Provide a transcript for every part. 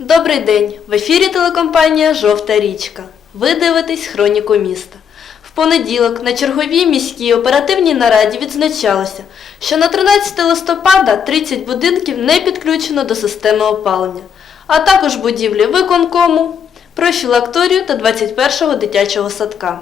Добрий день! В ефірі телекомпанія Жовта річка. Ви дивитесь Хроніку міста. В понеділок на черговій міській оперативній нараді відзначалося, що на 13 листопада 30 будинків не підключено до системи опалення, а також будівлі виконкому, профілакторію та 21-го дитячого садка.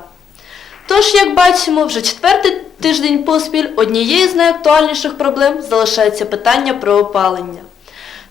Тож, як бачимо, вже четвертий тиждень поспіль однією з найактуальніших проблем залишається питання про опалення.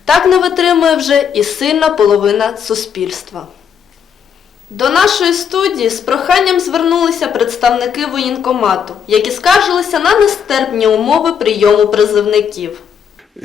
Так не витримує вже і сильна половина суспільства. До нашої студії з проханням звернулися представники воєнкомату, які скаржилися на нестерпні умови прийому призивників.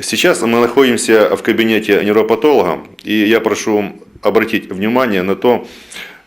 Сейчас мы находимся в кабинете невропатолога, и я прошу обратить внимание на то,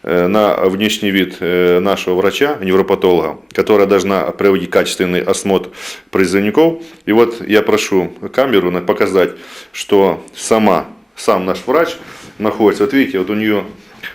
на внешний вид э, нашего врача, невропатолога, которая должна проводить качественный осмотр призывников. И вот я прошу камеру показать, что сама, сам наш врач находится, вот видите, вот у нее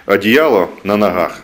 одеяло на ногах.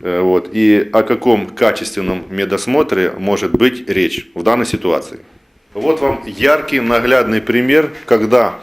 Э, Вот, и о каком качественном медосмотре может быть речь в данной ситуации. Вот вам яркий, наглядный пример, когда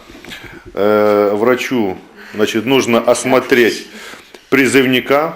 э, врачу значит, нужно осмотреть призывника,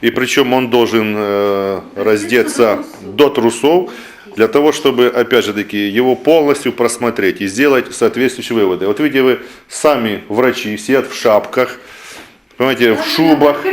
и причем он должен э, раздеться до трусов, для того, чтобы, опять же таки, его полностью просмотреть и сделать соответствующие выводы. Вот видите, вы сами врачи сидят в шапках, понимаете, в шубах,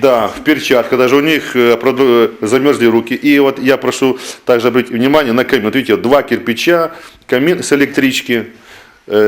да, в перчатках, даже у них э, э, замерзли руки. И вот я прошу также обратить внимание на камин. Вот видите, два кирпича, камин с электрички.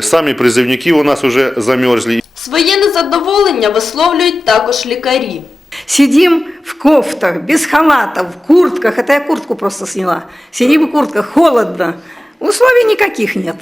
Сами призывники у нас уже замерзли. Своє незадоволення висловлюють також лікарі. Сидим в кофтах, без халатов, в куртках. Это я куртку просто сняла. Сидим в куртках, холодно. Условий никаких нет.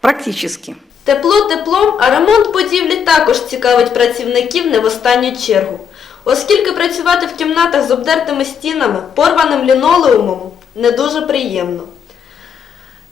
Практически. Тепло теплом, а ремонт будівлі також цікавить працівників не в останню чергу, оскільки працювати в кімнатах з обдертими стінами, порваним лінолеумом не дуже приємно.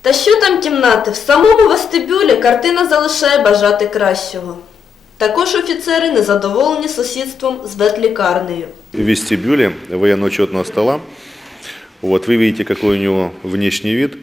Та що там кімнати? В самому вестибюлі картина залишає бажати кращого. Також офіцери незадоволені сусідством з ветлікарнею. В вестибюле военно-учетного стола. Вот вы видите, какой у него внешний вид.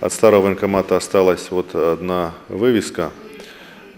От старого военкомата осталась вот одна вывеска.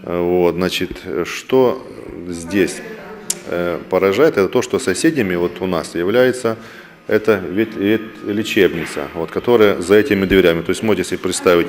Э, Вот, значит, что здесь э, поражает, это то, что соседями вот у нас является это вет- вет- лечебница, вот, которая за этими дверями. То есть можете себе представить,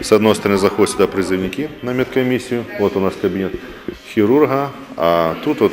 с одной стороны заходят сюда призывники на медкомиссию, вот у нас кабинет хирурга, а тут вот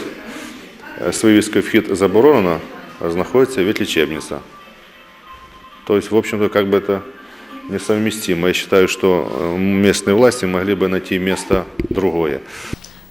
Э, с вывеской «Вхід заборонено» знаходится ветлечебница. То есть, в общем-то, как бы это несовместимо. Я считаю, что э, местные власти могли бы найти место другое.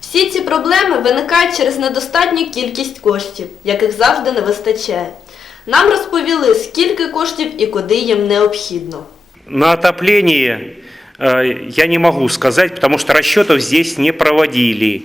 Всі ці проблеми виникають через недостатню кількість коштів, яких завжди не вистачає. Нам розповіли, скільки коштів і куди їм необхідно. На отопление э, я не могу сказать, потому что расчетов здесь не проводили,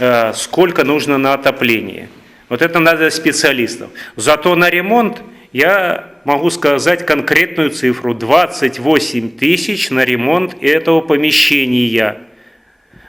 э, сколько нужно на отопление. Вот это надо специалистов. Зато на ремонт я могу сказать конкретную цифру. 28 тысяч на ремонт этого помещения.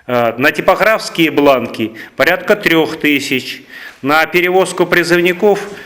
Э, На типографские бланки порядка трех тысяч. На перевозку призывников, э,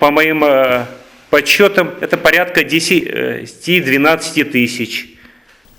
по моим э, подсчетам, это порядка 10-12 тысяч.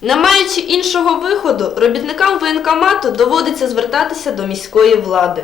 Не маючи іншого виходу, робітникам воєнкомату доводиться звертатися до міської влади.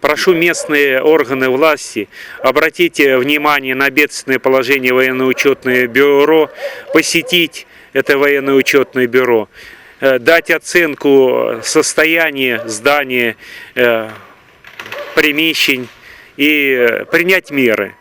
Прошу местные органы власти обратить внимание на бедственное положение военно-учетное бюро, посетить это военно-учетное бюро, э, дать оценку состояния здания, э, примещень и э, принять меры.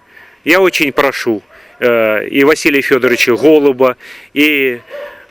Я очень прошу э, и Василия Федоровича Голуба, и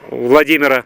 Владимира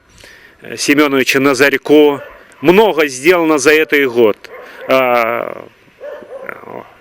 э, Семеновича Назарько. Много сделано за этот год. А,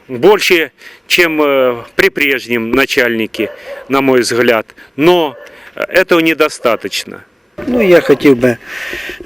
Больше, чем при прежнем начальнике, на мой взгляд. Но этого недостаточно. Ну, я хотів би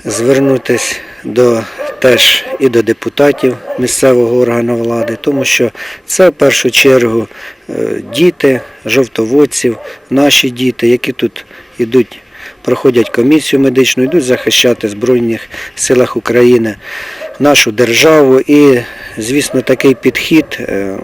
звернутися до теж і до депутатів місцевого органу влади, тому що це в першу чергу е, діти, жовтоводців, наші діти, які тут йдуть, проходять комісію медичну, йдуть захищати Збройних силах України нашу державу. І, звісно, такий підхід е,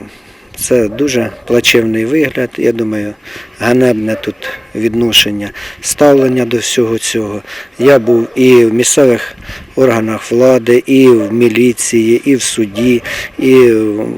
Це дуже плачевний вигляд. Я думаю, ганебне тут відношення, ставлення до всього цього. Я був і в місцевих органах влади, і в міліції, і в суді, і в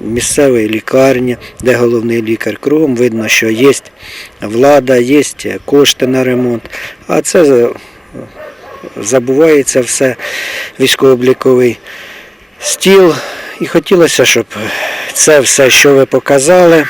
місцевій лікарні, де головний лікар. Кругом видно, що є влада, є кошти на ремонт, а це забувається все військово-обліковий стіл. І хотілося, щоб це все, що ви показали,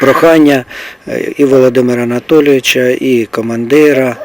прохання е, і Володимира Анатолійовича, і командира,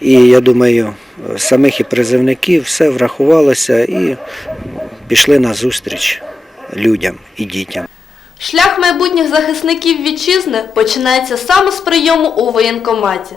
і я думаю, самих і призивників, все врахувалося і пішли на зустріч людям і дітям. Шлях майбутніх захисників вітчизни починається саме з прийому у воєнкоматі.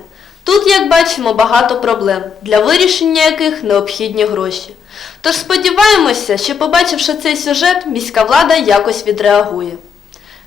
Тут, як бачимо, багато проблем, для вирішення яких необхідні гроші. Тож сподіваємося, що побачивши цей сюжет, міська влада якось відреагує.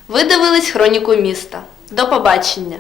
Ви дивились хроніку міста. До побачення!